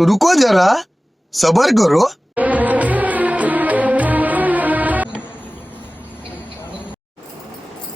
रुको जरा सबर करो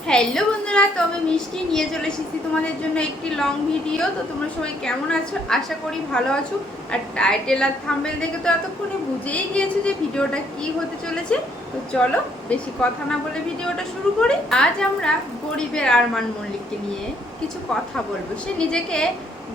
হ্যালো বন্ধুরা তো আমি মিষ্টি নিয়ে চলে এসেছি তোমাদের জন্য একটি লং ভিডিও তো তোমরা সবাই কেমন আছো আশা করি ভালো আছো আর টাইটেল আর থাম্বেল দেখে তো এতক্ষণে বুঝেই গিয়েছো যে ভিডিওটা কি হতে চলেছে তো চলো বেশি কথা না বলে ভিডিওটা শুরু করি আজ আমরা গরিবের আরমান মল্লিককে নিয়ে কিছু কথা বলবো সে নিজেকে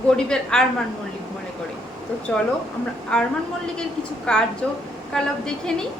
গরিবের আরমান মল্লিক মনে করে তো চলো আমরা আরমান মল্লিকের কিছু কার্যকলাপ দেখে নিই।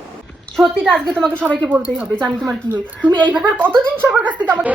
সত্যিটা আজকে তোমাকে সবাইকে বলতেই হবে যে আমি তোমার কি হই তুমি এইভাবে আর কতদিন সবার কাছ থেকে আমাকে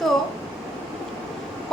তো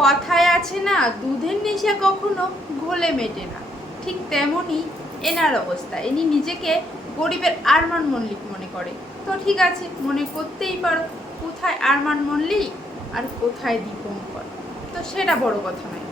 কথায় আছে না দুধের নেশা কখনো ঘোলে মেটে না। ঠিক তেমনই এনার অবস্থা। ইনি নিজেকে গরিবের আরমান মল্লিক মনে করে। তো ঠিক আছে, মনে করতেই পারো। কোথায় আরমান মল্লিক আর কোথায় দীপঙ্কর? তো সেটা বড় কথা নয়।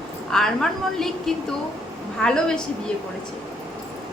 আরমান মল্লিক কিন্তু ভালোবেসে বিয়ে করেছে।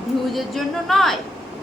ভিউজের জন্য নয়,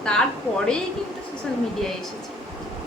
তারপরেই কিন্তু সোশ্যাল মিডিয়ায় এসেছে।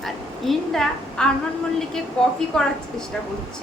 আর ইন্ডা আরমান মল্লিককে কপি করার চেষ্টা করছে।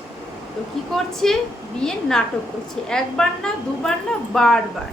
তো কি করছে? বিয়ের নাটক করছে। একবার না, দুবার না, বারবার।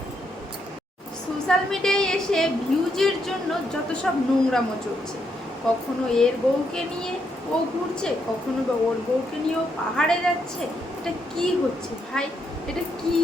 সোশ্যাল মিডিয়ায় এসে ভিউজের জন্য যত সব নোংরামো চলছে কখনো এর বউকে নিয়ে ও ঘুরছে, কখনো বা ওর বউকে নিয়ে ও পাহাড়ে যাচ্ছে। এটা কি হচ্ছে ভাই? এটা কি?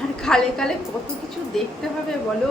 আর কালে কালে কত কিছু দেখতে হবে বলো?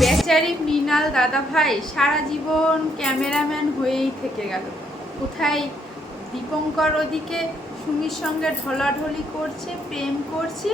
বেচারি মৃণাল দাদা ভাই, সারা জীবন ক্যামেরাম্যান হয়েই থেকে গেল। কোথায় দীপঙ্কর ওদিকে সুমির সঙ্গে ঢলাঢলি করছে, প্রেম করছে,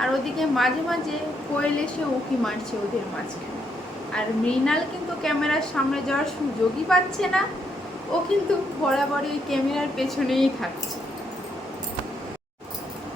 আর ওদিকে মাঝে মাঝে কোয়েল এসে উকি মারছে ওদের মাঝখানে। আর মৃণাল কিন্তু ক্যামেরার সামনে যাওয়ার সুযোগই পাচ্ছে না। ও কিন্তু বরাবরই ওই ক্যামেরার পেছনেই থাকছে।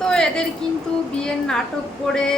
তো এদের কিন্তু বিয়ের নাটক করে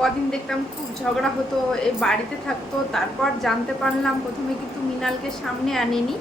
কদিন দেখতাম খুব ঝগড়া হতো, এ বাড়িতে থাকতো, তারপর জানতে পারলাম প্রথমে কিন্তু মৃণালকে সামনে আনেনি।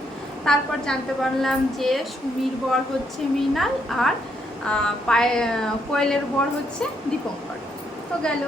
তারপর জানতে পারলাম যে সুমির বর হচ্ছে মৃণাল আর পায়ে, কোয়েলের বর হচ্ছে দীপঙ্কর। তো গেল।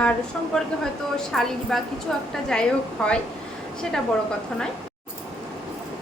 আর সম্পর্কে হয়তো শালির বা কিছু একটা যাই হোক হয়, সেটা বড় কথা নয়।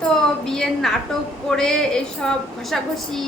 তো বিয়ের নাটক করে এসব ঘষাঘষি,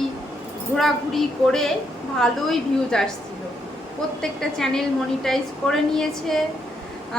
ঘোরাঘুরি করে ভালোই ভিউজ আসছিল। প্রত্যেকটা চ্যানেল মনিটাইজ করে নিয়েছে।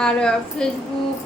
আর ফেসবুক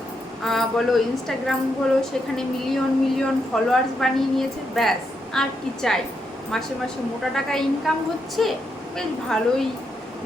বলো ইনস্টাগ্রাম বলো, সেখানে মিলিয়ন মিলিয়ন ফলোয়ার্স বানিয়ে নিয়েছে। ব্যাস, আর কি চাই? মাসে মাসে মোটা টাকা ইনকাম হচ্ছে, বেশ ভালোই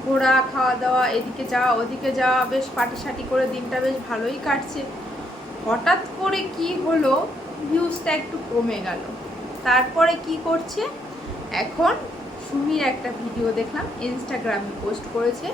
ঘোরা খাওয়া দাওয়া এদিকে যাওয়া ওদিকে যাওয়া বেশ পাটি সাটি করে দিনটা বেশ ভালোই কাটছে। হঠাৎ করে কি হলো? ভিউজটা একটু কমে গেল। তারপরে কি করছে? এখন সুমির একটা ভিডিও দেখলাম ইনস্টাগ্রামে পোস্ট করেছে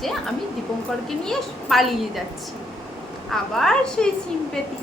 যে আমি দীপঙ্করকে নিয়ে পালিয়ে যাচ্ছি। আবার সেই সিম্পেতি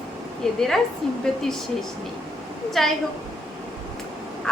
এদের আর সিম্পেতির শেষ নেই। যাই হোক,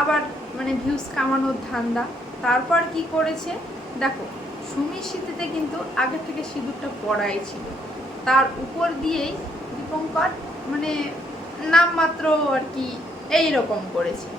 আবার মানে ভিউজ কামানোর ধান্দা। তারপর কি করেছে? দেখো সুমির শীতেতে কিন্তু আগে থেকে সিঁদুরটা পড়াই ছিল। তার উপর দিয়েই দীপঙ্কর মানে নামমাত্র আর কি এই রকম করেছে।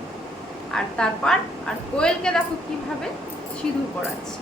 আর তারপর, আর কোয়েলকে দেখো কীভাবে সিঁদুর পড়াচ্ছে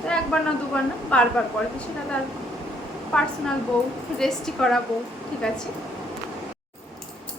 তো একবার না দুবার না বারবার তো সেটা তার পার্সোনাল বউ রেস্টি করা বউ, ঠিক আছে?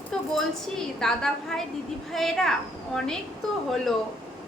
তো বলছি, দাদা ভাই, দিদি ভাইয়েরা, অনেক তো হলো।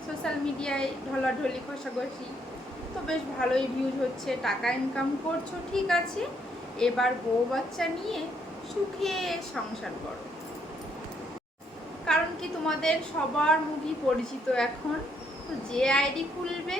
সোশ্যাল মিডিয়ায় ঢলাঢলি, ঘষাঘষি তো বেশ ভালোই ভিউজ হচ্ছে, টাকা ইনকাম করছ, ঠিক আছে। এবার বউ বাচ্চা নিয়ে সুখে সংসার করো। কারণ কি তোমাদের সবার মুখই পরিচিত এখন? তো যে আইডি খুলবে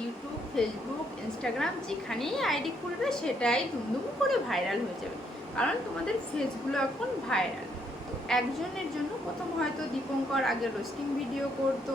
ইউটিউব ফেসবুক ইনস্টাগ্রাম যেখানেই আইডি খুলবে, সেটাই দুমদুম করে ভাইরাল হয়ে যাবে। কারণ তোমাদের ফেসগুলো এখন ভাইরাল তো একজনের জন্য প্রথম হয়তো দীপঙ্কর আগে রোস্টিং ভিডিও করতো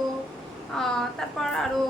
তারপর আরও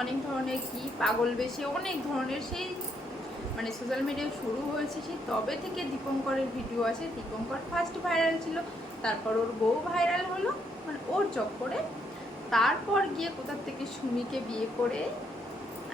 অনেক ধরনের কি, পাগল বেশে, অনেক ধরনের সেই মানে সোশ্যাল মিডিয়া শুরু হয়েছে, সেই তবে থেকে দীপঙ্করের ভিডিও আসে দীপঙ্কর ফার্স্ট ভাইরাল ছিল, তারপর ওর বউ ভাইরাল হলো মানে ওর চক্করে। তারপর গিয়ে কোথার থেকে সুমিকে বিয়ে করে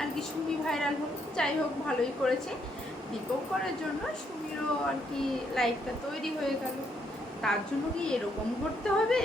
আর কি সুমি ভাইরাল হলো, যাই হোক ভালোই করেছে। দীপঙ্করের জন্য সুমিরও আর কি লাইফটা তৈরি হয়ে গেল। তার জন্য কি এরকম করতে হবে?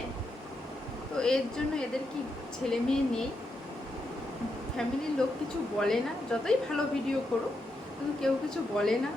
তো এর জন্য এদের কি ছেলে মেয়ে নেই? ফ্যামিলির লোক কিছু বলে না, যতই ভালো ভিডিও করুক, কিন্তু কেউ কিছু বলে না।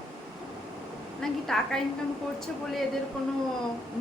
নাকি টাকা ইনকাম করছে বলে এদের কোনো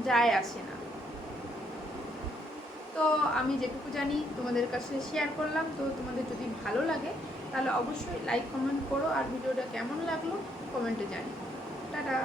যায় আসে না। তো আমি যেটুকু জানি, তোমাদের কাছে শেয়ার করলাম। তো তোমাদের যদি ভালো লাগে, তাহলে অবশ্যই লাইক কমেন্ট করো। আর ভিডিওটা কেমন লাগল কমেন্টে জানি টাটা!